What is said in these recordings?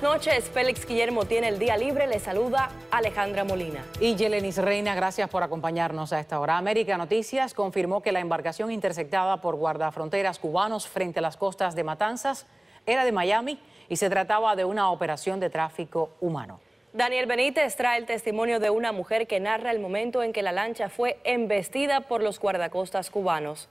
buenas noches. Félix Guillermo tiene el día libre. Le saluda Alejandra Molina. Y Yelenis Reina, gracias por acompañarnos a esta hora. América Noticias confirmó que la embarcación interceptada por guardafronteras cubanos frente a las costas de Matanzas era de Miami y se trataba de una operación de tráfico humano. Daniel Benítez trae el testimonio de una mujer que narra el momento en que la lancha fue embestida por los guardacostas cubanos.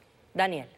Daniel.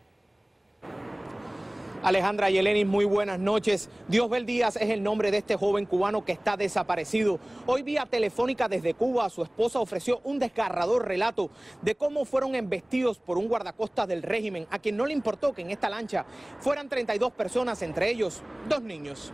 Alejandra Yelenis, muy buenas noches. Diosbel Díaz es el nombre de este joven cubano que está desaparecido. Hoy vía telefónica desde Cuba, su esposa ofreció un desgarrador relato de cómo fueron embestidos por un guardacostas del régimen, a quien no le importó que en esta lancha fueran 32 personas, entre ellos dos niños.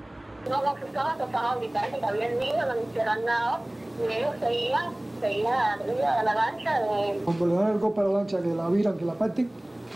No, las personas empezaron a gritar que había niños, no hicieran nada, y ellos seguían, seguían arriba de la lancha. De... Cuando le dan el golpe a la lancha, que la viran, que la parten,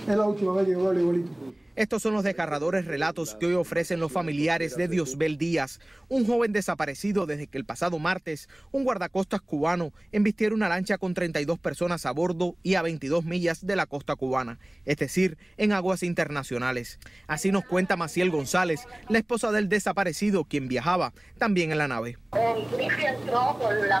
es la última vez que veo el igualito. Estos son los desgarradores relatos que hoy ofrecen los familiares de Diosbel Díaz, un joven desaparecido desde que el pasado martes un guardacostas cubano embistiera una lancha con 32 personas a bordo y a 22 millas de la costa cubana, es decir, en aguas internacionales. Así nos cuenta Maciel González, la esposa del desaparecido, quien viajaba también en la nave. El entró por la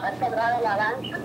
vertebra de la lancha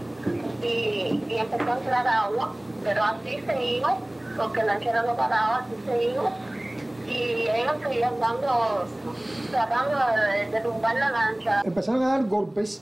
y, y empezó a entrar agua, pero así seguimos porque la lanchera no paraba, así seguimos. Y ellos seguían dando, tratando de derrumbar la lancha. Empezaron a dar golpes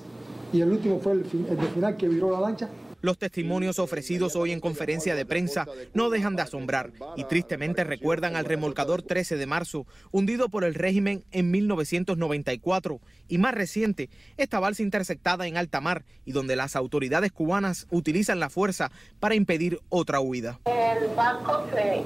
y el último fue el, el de final que viró la lancha. Los testimonios ofrecidos hoy en conferencia de prensa no dejan de asombrar y tristemente recuerdan al remolcador 13 de marzo, hundido por el régimen en 1994 y más reciente, esta balsa interceptada en alta mar y donde las autoridades cubanas utilizan la fuerza para impedir otra huida. El barco que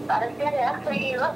ha seguido,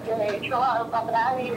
para atrás y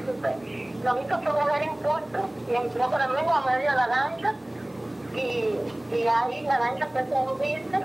y entró por el mismo medio de la y, y ahí la lancha empezó a hundirse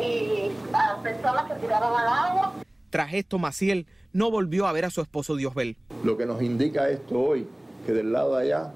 y las personas se tiraron al agua. Tras esto, Maciel no volvió a ver a su esposo Diosbel. Lo que nos indica esto hoy, que del lado de allá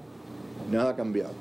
nada ha cambiado.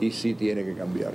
Y sí tiene que cambiar.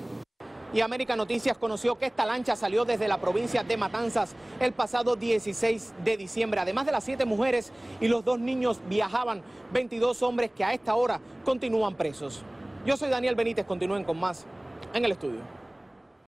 Y América Noticias conoció que esta lancha salió desde la provincia de Matanzas el pasado 16 de diciembre. Además de las siete mujeres y los dos niños, viajaban 22 hombres que a esta hora continúan presos. Yo soy Daniel Benítez, continúen con más en el estudio.